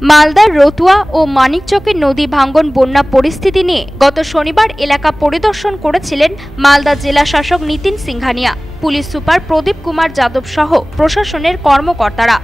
মালদার রতুয়া ও মানিকচকের নদী ভাঙ্গন বন্যা পরিস্থিতি নিয়ে গত শনিবার এলাকা পরিদর্শন করেছিলেন মালদা জেলা শাসক নিতিন সিংহানিয়া। পুলিশ সুপার প্রদীপ কুমার যাদব সহ প্রশাসনের কর্মকর্তারা।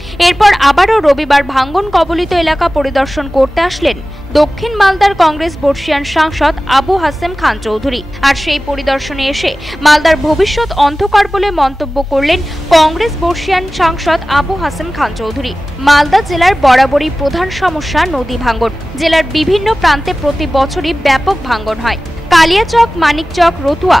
এরপর আবারও রবিবার ভাঙ্গন কবলিত এলাকা পরিদর্শন করতে আসলেন দক্ষিণ মালদার কংগ্রেস বর্ষিয়ান সাংসদ আবু হাসেম খান চৌধুরী। আর সেই পরিদর্শনে এসে মালদার ভবিষ্যৎ অন্ধকার বলে মন্তব্য করলেন কংগ্রেস বর্ষিয়ান সাংসদ আবু হাসেম খান চৌধুরী। মালদা জেলার বরাবরই প্রধান সমস্যা নদী ভাঙ্গন। জেলার বিভিন্ন প্রান্তে প্রতি বছরই ব্যাপক ভাঙ্গন হয়। কালিয়াচক, মানিকচক, রতুয়া,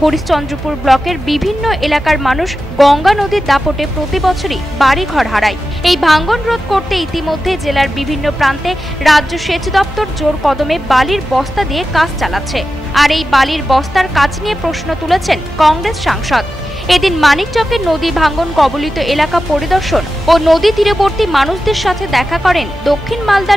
হরিশ্চন্দ্রপুর ব্লকের বিভিন্ন এলাকার মানুষ গঙ্গা নদীর দাপটে প্রতি বছরই বাড়িঘর হারায়। এই ভাঙ্গন রোধ করতে ইতিমধ্যে জেলার বিভিন্ন প্রান্তে রাজ্য সেচ দপ্তর জোর কদমে বালির বস্তা দিয়ে কাজ চালাচ্ছে। আর এই বালির বস্তার কাজ নিয়ে প্রশ্ন তুলেছেন কংগ্রেস সাংসদ। এদিন মানিকচকের নদী ভাঙ্গন কবলিত এলাকা পরিদর্শন ও নদী তীরবর্তী মানুষদের সাথে দেখা করেন দক্ষিণ মালদা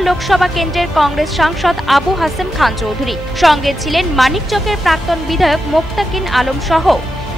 লোকসভা কেন্দ্রের কংগ্রেস সাংসদ আবু হাসেম খান চৌধুরী। সঙ্গে ছিলেন মানিকচকের প্রাক্তন বিধায়ক মোক্তাকিন আলম সহ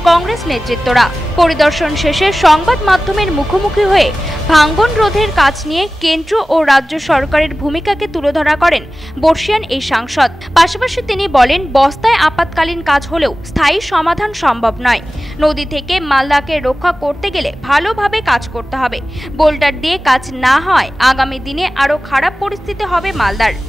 কংগ্রেস নেতৃত্বরা। পরিদর্শন শেষে সংবাদ মাধ্যমের মুখোমুখি হয়ে ভাঙ্গন রোধের কাজ নিয়ে কেন্দ্র ও রাজ্য সরকারের ভূমিকাকে তুলে ধরা করেন বর্ষিয়ান এই সাংসদ। পাশাপাশি তিনি বলেন, বস্তায় আপাতকালীন কাজ হলেও স্থায়ী সমাধান সম্ভব নয়। নদী থেকে মালদাকে রক্ষা করতে গেলে ভালোভাবে কাজ করতে হবে। বোল্ডার দিয়ে কাজ না হয়, আগামী দিনে আরও খারাপ পরিস্থিতি হবে মালদার।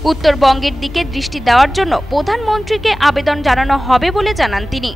উত্তরবঙ্গের দিকে দৃষ্টি দেওয়ার জন্য প্রধানমন্ত্রীকে আবেদন জানানো হবে বলে জানান তিনি।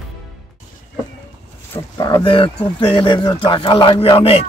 তাদের করতে গেলে টাকা লাগবে অনেক।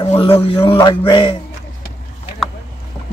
এমন লোকজন লাগবে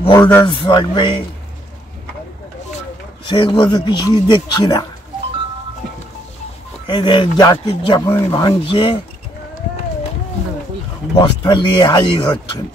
বোল্ডার্স লাগবে, সেগুলো তো কিছুই দেখছি না। এদের জাতির যখন ভাঙছে, বস্তা নিয়ে হাজির হচ্ছেন।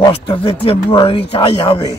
বস্তাতে টেম্পোরারি কাজ হবে।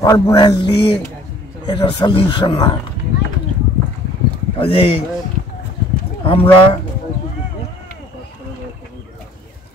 পারমানেন্টলি এটা সলিউশন না। কাজেই আমরা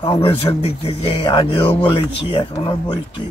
কংগ্রেসের দিক থেকে আগেও বলেছি এখনও বলছি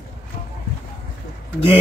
যে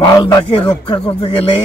মালদাকে রক্ষা করতে গেলে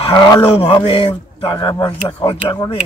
ভালোভাবে টাকা পয়সা খরচা করে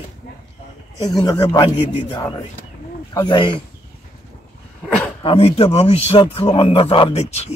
এগুলোকে বানিয়ে দিতে হবে। কাজেই আমি তো ভবিষ্যৎ খুব অন্ধকার দেখছি।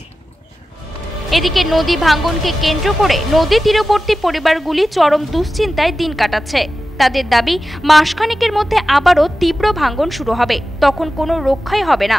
এদিকে নদী ভাঙ্গনকে কেন্দ্র করে নদী তীরবর্তী পরিবারগুলি চরম দুশ্চিন্তায় দিন কাটাচ্ছে। তাদের দাবি মাসখানেকের মধ্যে আবারও তীব্র ভাঙ্গন শুরু হবে। তখন কোনো রক্ষাই হবে না।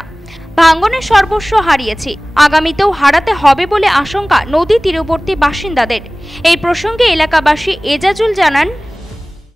ভাঙ্গনের সর্বস্ব হারিয়েছি। আগামীতেও হারাতে হবে বলে আশঙ্কা নদী তীরবর্তী বাসিন্দাদের। এই প্রসঙ্গে এলাকাবাসী এজাজুল জানান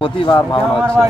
প্রতিবার ভাঙন হচ্ছে।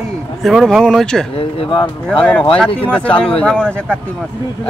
এবারও ভাঙন হয়েছে? এবার ভাঙন হয়নি কিন্তু চালু হয়ে যাবে।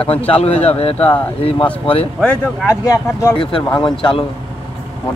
এখন চালু হয়ে যাবে এটা এই মাস পরে। থেকে ফের ভাঙন চালু।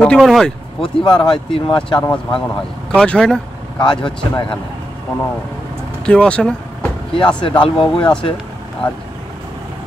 প্রতিবার হয়? প্রতিবার হয় তিন মাস চার মাস ভাঙন হয়। কাজ হয় না? কাজ হচ্ছে না এখানে। কোনো কেউ আসে না? কি আসে? ডালবাবুই আসে আর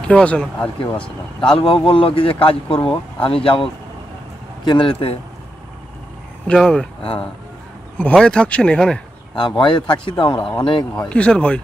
কেউ আসে না? আর কেউ আসে না। ডালবাবু বলল কি যে কাজ করব আমি যাব কেন্দ্রেতে। জানাবে? হ্যাঁ। ভয়ে থাকছেন এখানে? হ্যাঁ ভয়ে থাকছি তো আমরা অনেক ভয়। কিসের ভয়?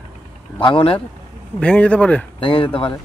ভাঙনের? ভেঙে যেতে পারে? ভেঙে যেতে পারে।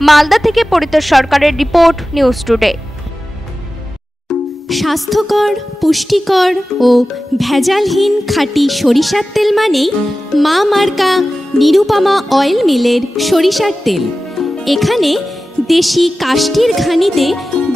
মালদা থেকে পরিতোষ সরকারের রিপোর্ট নিউজ টুডে। স্বাস্থ্যকর, পুষ্টিকর ও ভেজালহীন খাঁটি সরিষার তেল মানেই মা মার্কা নিরুপমা অয়েল মিলের সরিষার তেল। এখানে দেশি কাষ্টির ঘানিতে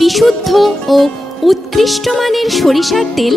বিশুদ্ধ ও উৎকৃষ্ট মানের সরিষার তেল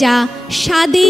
যা স্বাদে,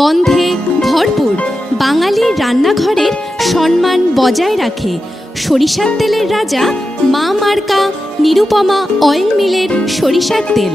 গন্ধে ভরপুর বাঙালির রান্নাঘরের সম্মান বজায় রাখে। সরিষার তেলের রাজা মা মার্কা নিরুপমা অয়েল মিলের সরিষার তেল।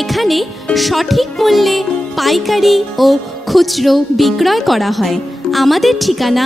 এখানে সঠিক মূল্যে পাইকারি ও খুচরো বিক্রয় করা হয়। আমাদের ঠিকানা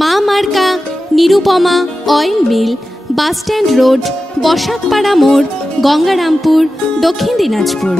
মা মার্কা Nirupama oil mill bus stand road, Basakpara মোড়, গঙ্গারামপুর, দক্ষিণ দিনাজপুর।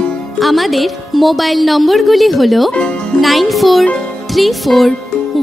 আমাদের মোবাইল নম্বরগুলি হল nine four three four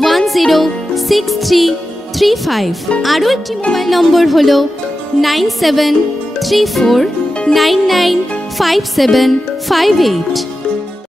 one zero six three three five. আরও একটি মোবাইল নম্বর হল nine seven three four nine nine five seven five eight